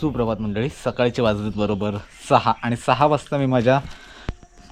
सुप्रभात मंडळी. सकाळचे वाजलेत बरोबर सहा आणि सहा वाजता मी माझ्या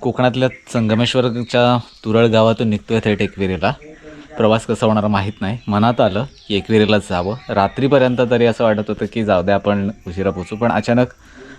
कोकणातल्या संगमेश्वरच्या तुरळ गावातून निघतोय थेट एकविरेला. प्रवास कसा होणार माहीत नाही. मनात आलं की एकविरेलाच जावं. रात्रीपर्यंत तरी असं वाटत होतं की जाऊ द्या आपण उशिरा पोचू. पण अचानक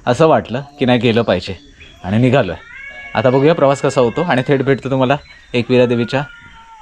असं वाटलं की नाही गेलं पाहिजे आणि निघालो आहे आता बघूया प्रवास कसा होतो आणि थेट भेटतो तुम्हाला एकविरा देवीच्या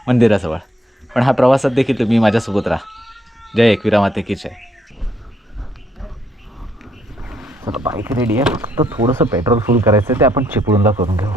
मंदिराजवळ. पण हा प्रवासात देखील तुम्ही माझ्यासोबत राहा. जय एकविरा माते की जय चला बाईक रेडी आहे. फक्त थोडंसं पेट्रोल फुल करायचं आहे ते आपण चिपळूणला करून घेऊ.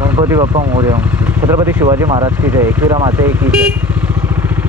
गणपती बाप्पा मोर्या छत्रपती शिवाजी महाराज की जय. एकविरा माते की जय.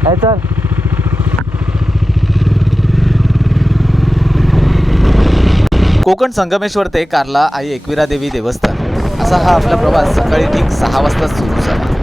आहे चल. कोकण संगमेश्वर ते कार्ला आई एकविरा देवी देवस्थान. असा हा आपला प्रवास सकाळी ठीक सहा वाजता सुरू झाला.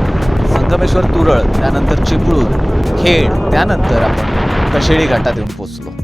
संगमेश्वर तुरळ त्यानंतर चिपळूण खेड त्यानंतर आपण कशेळी घाटात येऊन पोचलो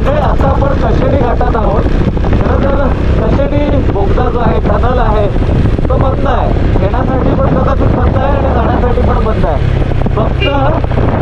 मंडळी आता आपण कशेडी घाटात आहोत. खरं तर कशेरी बोगदा जो आहे टनल आहे तो बंद आहे. येण्यासाठी पण कदाचित बंद आहे आणि जाण्यासाठी पण बंद आहे. फक्त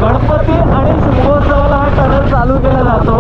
गणपती आणि शिमगोत्सवाला हा टनल चालू केला जातो.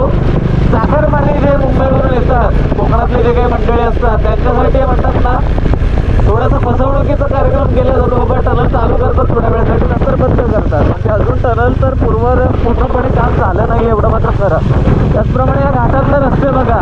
चाकरमानी जे मुंबईवरून येतात कोकणातले जे काही मंडळी असतात त्यांच्यासाठी म्हणतात ना थोडासा फसवणुकीचा कार्यक्रम केला जातो. बाबा टनल चालू करतात थोड्या वेळासाठी नंतर बंद करतात. म्हणजे अजून टनल तर पूर्व पूर्णपणे काम झालं नाही एवढं जरा त्याचप्रमाणे या घाटातले रस्ते बघा.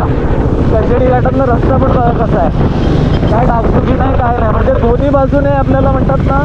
कशेडी घाटातला रस्ता पण बघा कसा आहे. काय डागडुगी नाही काय नाही. म्हणजे दोन्ही बाजूने आपल्याला म्हणतात ना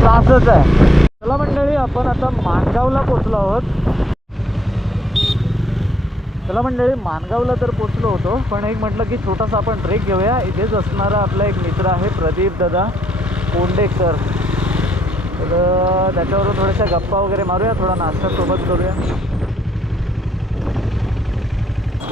त्रासच आहे. चला मंडळी आपण आता माणगावला पोचलो आहोत. चला मंडळी मानगावला तर पोचलो होतो पण एक म्हटलं की छोटासा आपण ब्रेक घेऊया. इथेच असणारा आपला एक मित्र आहे प्रदीप दादा कोंडेकर तर त्याच्यावरून त्याच्यावर थोड्याशा गप्पा वगैरे मारूया थोडा नाश्ता सोबत करूया.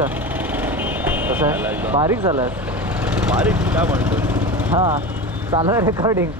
अच्छा. कसं आहे? बारीक झाला. बारीक काय म्हणतो? हां चालू आहे रेकॉर्डिंग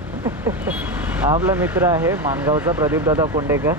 हा आपला मित्र आहे मानगावचा प्रदीप दादा कोंडेकर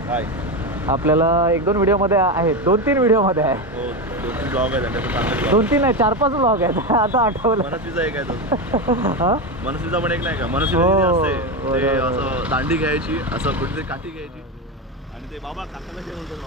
आपल्याला एक दोन व्हिडिओमध्ये आहे दोन तीन व्हिडिओमध्ये आहे. हो दोन तीन आहे चार पाच ब्लॉग आहेत. आता आठवलं. मनस्वीचा एक आहे तो. हा? मनस्वीचा पण एक नाही का? मनस्वी हो, ते बरोबर. असं दांडी घ्यायची असं कुठेतरी काठी घ्यायची. आणि ते बाबा कसे बोलतात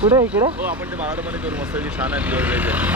पुढे इकडे? हो आपण ते बारामध्ये करू मस्त की छान आहे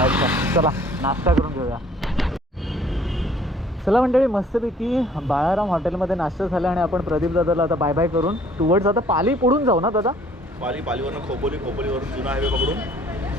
अच्छा चला नाश्ता करून घेऊया. चला मंडळी मस्तपैकी बाळाराम हॉटेलमध्ये नाश्ता झाला आणि आपण प्रदीप दादाला आता बाय बाय करून टुवर्ड्स आता पाली पुढून जाऊ ना दादा? पाली पालीवरनं खोपोली खोपोलीवरून जुना हायवे पकडून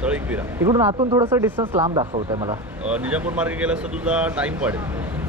सरळ एकविरा इकडून आतून थोडंसं डिस्टन्स लांब दाखवतंय मला. अं, निजामपूर मार्गे गेलास तर तुझा टाइम पडेल?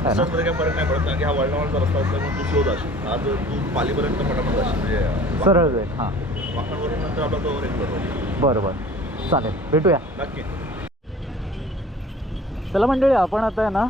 डिस्टन्समध्ये काही फरक नाही पडत कारण की हा वळणावळचा रस्ता असल्यामुळे तू स्लो जाशील. आज तू पालीपर्यंत पटापट जाशील. म्हणजे सरळ जाईल हां. वाकणवरून नंतर आपला तो रेग्युलर बरं बरं चालेल भेटूया. नक्की. चला मंडळी आपण आता आहे ना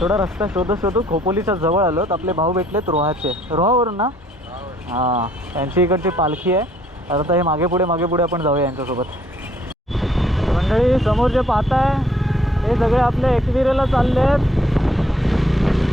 थोडा रस्ता शोधत शोधत खोपोलीच्या जवळ आलोत आपले भाऊ भेटलेत रोहाचे. रोहावरून ना? हां यांची इकडची पालखी आहे. आता हे मागे पुढे मागे पुढे आपण जाऊया यांच्यासोबत. मंडळी समोर जे पाहताय हे सगळे आपले एकविरेला चालले आहेत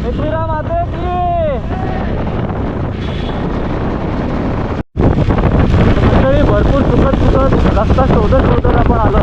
एकविरा माते की मंडळी भरपूर सुखद सुखद रस्ता शोधत शोधत आपण आलो.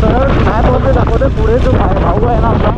सरळ मॅपवरती दाखवते पुढे जो भाई भाऊ आहे ना आपला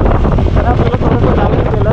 त्याने आपल्याला थोडंसं गाईड केलं.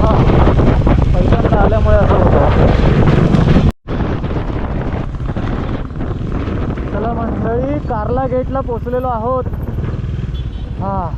हां. पहिल्यांदा आल्यामुळे असं होतं. चला मंडळी कार्ला गेटला पोचलेलो आहोत. हां.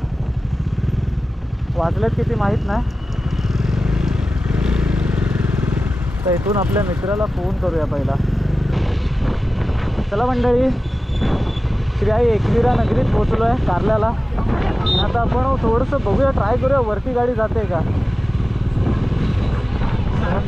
वाजलेत किती माहीत नाही. तर इथून आपल्या मित्राला फोन करूया पहिला. चला मंडळी श्री आई एकविरा नगरीत पोचलो आहे कारल्याला. आता आपण थोडंसं बघूया ट्राय करूया वरती गाडी जाते का?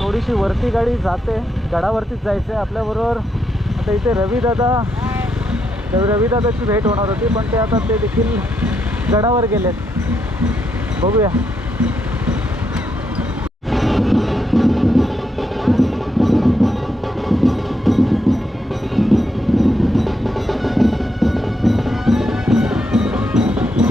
थोडीशी वरती गाडी जाते गडावरतीच जायचं आहे आपल्याबरोबर. आता इथे रवीदादा रवीदादाची भेट होणार होती पण ते आता ते देखील गडावर गेलेत. बघूया.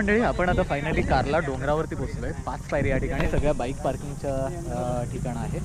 मंडळी आपण आता फायनली कारला डोंगरावरती पोचलो आहे पाच पायरी या ठिकाणी सगळ्या बाईक पार्किंगच्या ठिकाण ठिकाणं आहेत.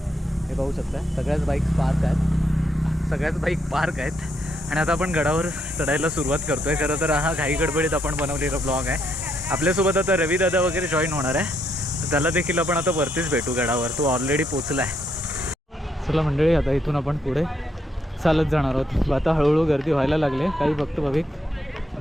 हे पाहू शकता. सगळ्याच बाईक पार्क आहेत. सगळ्याच बाईक पार्क आहेत. आणि आता आपण गडावर चढायला सुरुवात करतोय. खरं तर हा घाई गडबडीत आपण बनवलेला ब्लॉग आहे. आपल्यासोबत आता रवी दादा वगैरे जॉईन होणार आहे. त्याला देखील आपण आता वरतीच भेटू गडावर. तो ऑलरेडी पोचला आहे चला मंडळी आता इथून आपण पुढे चालत जाणार आहोत. आता हळूहळू गर्दी व्हायला लागली काही भक्त भाविक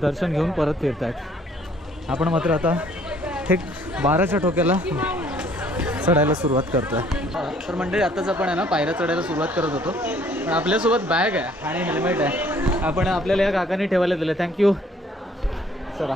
दर्शन घेऊन परत फिरत आहेत आपण मात्र आता थेट बाराच्या ठोक्याला चढायला सुरुवात करतो आहे तर मंडळी आत्ताच आपण आहे ना पायऱ्या चढायला सुरुवात करत होतो. पण आपल्यासोबत बॅग आहे आणि हेल्मेट आहे. आपण आपल्याला या काकांनी ठेवायला दिलं थँक्यू चला.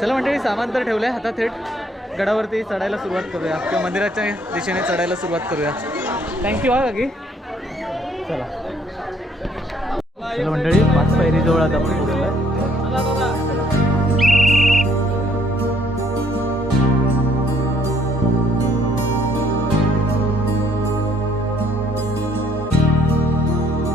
चला मंडळी सामान तर ठेवलं आहे आता थेट गडावरती चढायला सुरुवात करूया. किंवा मंदिराच्या दिशेने चढायला सुरुवात करूया. थँक्यू हा काकी. चला. चला मंडळी पाच पायरीजवळ आता आपण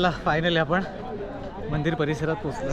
चला फायनली आपण मंदिर परिसरात पोचलो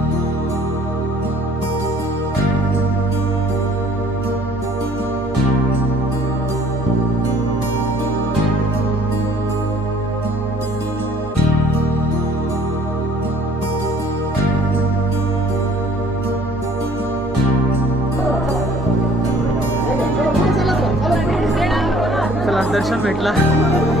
चला दर्शन भेटला.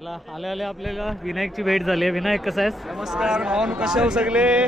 चला आले आले आपल्याला. विनायकची भेट झाली आहे. विनायक कसा आहेस? नमस्कार भावानु कसे हो सगळे?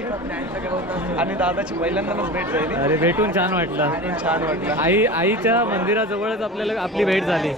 आणि दादाची पहिल्यांदाच भेट झाली. अरे भेटून छान वाटलं. छान वाटलं. आई आईच्या मंदिराजवळच आपल्याला आपली भेट झाली.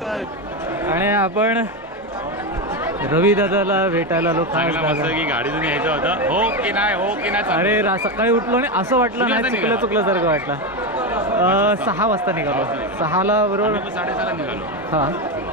आणि आपण रवी दादाला भेटायला आलो. खास दादा. की गाडीतून यायचं होतं. हो की नाही हो की नाही अरे रा सकाळी उठलो आणि असं वाटलं नाही चुकलं चुकल्यासारखं वाटलं. अं, सहा वाजता निघालो. सहाला बरोबर साडेसहाला निघालो. हां.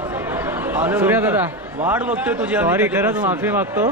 सूर्या दादा. वाट बघतोय तुझी सॉरी. खरंच माफी मागतो.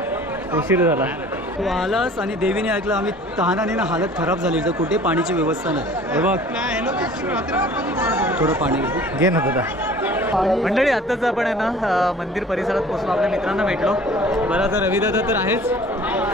उशीर झाला. तू आलास आणि देवीने ऐकलं आम्ही तहानाने ना हालत खराब झाली. तर कुठे पाण्याची व्यवस्था नाही. हे बघ. थोडं पाणी घे. ना दादा. मंडळी आत्ताच आपण आहे ना मंदिर परिसरात पोहोचलो. आपल्या मित्रांना भेटलो. बरं आता रविदादा तर आहेच.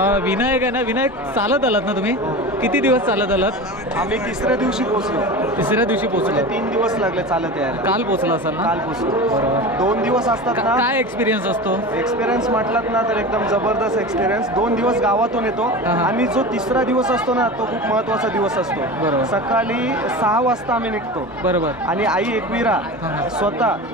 विनायक आहे ना विनायक चालत आलात ना तुम्ही? किती दिवस चालत आलात? आम्ही तिसऱ्या दिवशी पोहोचलो. तिसऱ्या दिवशी पोहोचलो तीन दिवस लागले चालत यायला. काल पोहोचला असाल ना? काल पोहोचलो. बरोबर दोन दिवस असतात का- ना? काय एक्सपिरियन्स असतो? एक्सपिरियन्स म्हटलात ना तर एकदम जबरदस्त एक्सपिरियन्स दोन दिवस गावातून येतो हा. आणि जो तिसरा दिवस असतो ना तो खूप महत्त्वाचा दिवस असतो. बरोबर. सकाळी सहा वाजता आम्ही निघतो. बरोबर. आणि आई एकविरा हा. स्वतः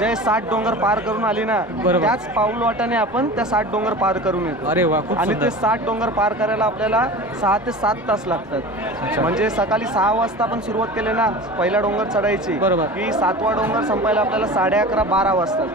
जे साठ डोंगर पार करून आली ना बरोबर. त्याच पाऊल वाटाने आपण त्या साठ डोंगर पार करून येतो. अरे वा खूप आणि सुंदर. ते साठ डोंगर पार करायला आपल्याला सहा ते सात तास लागतात. म्हणजे सकाळी सहा वाजता आपण सुरुवात केली ना पहिला डोंगर चढायची. बरोबर. की सातवा डोंगर संपायला आपल्याला साडे अकरा बारा वाजतात.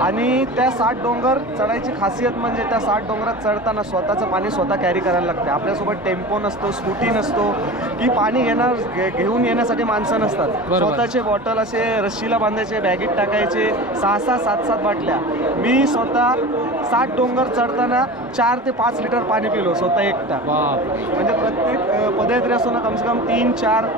आणि त्या साठ डोंगर चढायची खासियत म्हणजे त्या साठ डोंगरात चढताना स्वतःचं पाणी स्वतः कॅरी करायला लागते. आपल्यासोबत टेम्पो नसतो स्कूटी नसतो की पाणी घेणार घे- घेऊन येण्यासाठी माणसं नसतात. स्वतःचे बॉटल असे रस्सीला बांधायचे बॅगेत टाकायचे सहा सहा सात सात बाटल्या. मी स्वतः साठ डोंगर चढताना चार ते पाच लिटर पाणी पिलो स्वतः एकटा. बाप म्हणजे प्रत्येक पदयात्री असतो ना कमसे कम तीन चार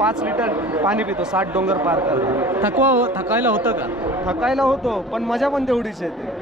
पाच लिटर पाणी पितो साठ डोंगर पार करताना थकवा थकायला होतं का? थकायला होतो पण मजा पण तेवढीच येते.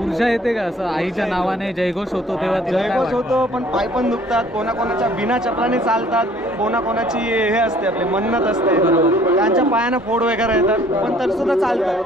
ऊर्जा येते का असं? आईच्या नावाने जयघोष होतो तेव्हा तिला काय जयघोष वाटतं? होतो पण पाय पण दुखतात कोणाकोणाच्या बिना चपलाने चालतात कोणाकोणाची हे असते आपली मन्नत असते. बरोबर. त्यांच्या पायानं फोड वगैरे येतात पण तरी सुद्धा चालतात.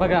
बघा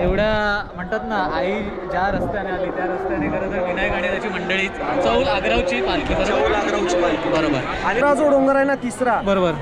एवढ्या म्हणतात ना आई ज्या रस्त्याने आली त्या रस्त्याने खरं तर विनायक आणि त्याची मंडळी चौल आग्रावची पालखी बरोबर? बरोबर. आणि हा जो डोंगर आहे ना तिसरा बरोबर.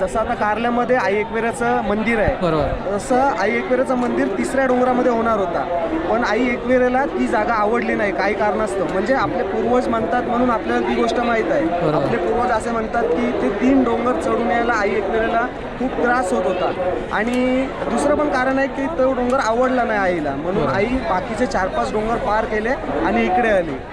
जसं आता कारल्यामध्ये आई एकविराचं मंदिर आहे बरोबर. तसं आई एकविरेचं मंदिर तिसऱ्या डोंगरामध्ये होणार होता. पण आई एकविरेला ती जागा आवडली नाही काही कारणास्तव. म्हणजे आपले पूर्वज म्हणतात म्हणून आपल्याला ती गोष्ट माहीत आहे. बरोबर. आपले पूर्वज असे म्हणतात की ते तीन डोंगर चढून यायला आई एकविरेला खूप त्रास होत होता. आणि दुसरं पण कारण आहे की तो डोंगर आवडला नाही आईला. म्हणून. आई बाकीचे चार पाच डोंगर पार केले आणि इकडे आली.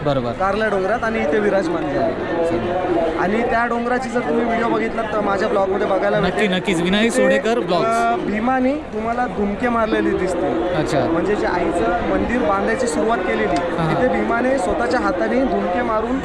बरोबर. कारल्या डोंगरात आणि इथे विराजमान झाली. आणि त्या डोंगराची जर तुम्ही व्हिडिओ बघितलात तर माझ्या ब्लॉगमध्ये बघायला नक्की भेटेल. नक्कीच. विनायक सोडेकर ब्लॉग्स अ, भीमाने तुम्हाला धुमके मारलेले दिसतील. अच्छा. म्हणजे जे आईचं मंदिर बांधायची सुरुवात केलेली. तिथे भीमाने स्वतःच्या हाताने धुमके मारून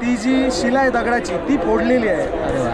ती जी शिला आहे दगडाची ती फोडलेली आहे.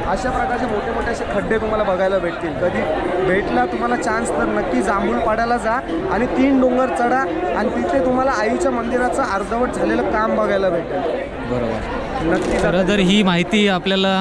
अशा प्रकारचे मोठे मोठे असे खड्डे तुम्हाला बघायला भेटतील. कधी भेटला तुम्हाला चान्स तर नक्की जांभूळ पाड्याला जा आणि तीन डोंगर चढा आणि तिथे तुम्हाला आईच्या मंदिराचं अर्धवट झालेलं काम बघायला भेटेल. बरोबर. नक्कीच खरं तर ही माहिती आपल्याला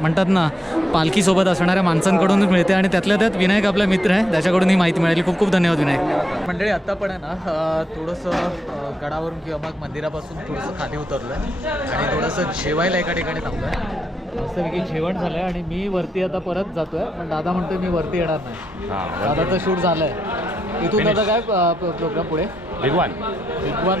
म्हणतात ना पालखीसोबत असणाऱ्या माणसांकडूनच मिळते आणि त्यातल्या त्यात विनायक आपला मित्र आहे त्याच्याकडून ही माहिती मिळाली. खूप खूप धन्यवाद विनायक. मंडळी आत्ता पण आहे ना थोडंसं गडावरून किंवा मग मंदिरापासून थोडंसं खाली उतरलो आहे आणि थोडंसं जेवायला एका ठिकाणी थांबलो आहे मस्तपैकी जेवण झालं आहे आणि मी वरती आता परत जातो आहे पण दादा म्हणतोय मी वरती येणार नाही. दादाचं शूट झालं आहे इथून दादा काय प्रोग्राम पुढे? भिगवान भिगवान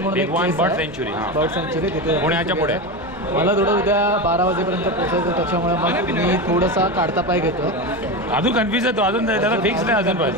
म्हणून एक भिगवान place bird आहे. sanctuary, हां. तिथे पुण्याच्या पुढे. मला थोडं उद्या बारा वाजेपर्यंत पोचायचं त्याच्यामुळे मग मी थोडासा काढता पाय घेतोय. अजून कन्फ्युज आहे तो. अजून त्याला फिक्स नाही अजून पण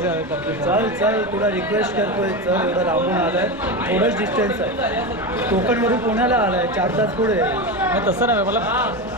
चल चल तुला रिक्वेस्ट करतोय. चल एवढं लांबून आलाय. थोडंच डिस्टन्स आहे. कोकणवरून पुण्याला आलाय. चार तास पुढे नाही तसं नाही मला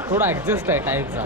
थोडा ॲडजस्ट आहे टाईमचा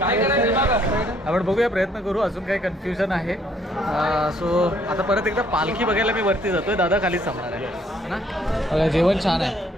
आपण बघूया प्रयत्न करू. अजून काही कन्फ्युजन आहे. सो आता परत एकदा पालखी बघायला मी वरती जातोय. दादा खालीच थांबणार आहे. है ना? जेवण छान आहे.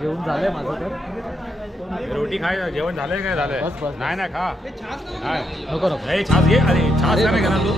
जेवण झालंय माझं तर. रोटी खाय जेवण झालंय काय झालंय? बस, बस. नाही ना खा. काय नको. नको छास घे. अरे छास का नाही घेणार तू.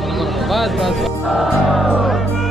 बस बस.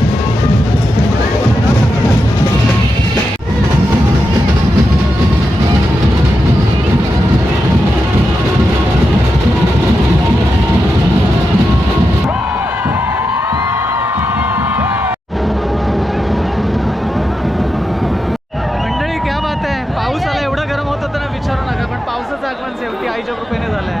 पावसाचं आईच्या कृपेने झालंय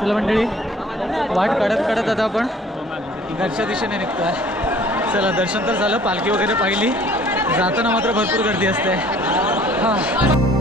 चला मंडळी वाट काढत काढत आता आपण घरच्या दिशेने निघतोय. चला दर्शन तर झालं पालखी वगैरे पाहिली. जाताना मात्र भरपूर गर्दी असते. हां.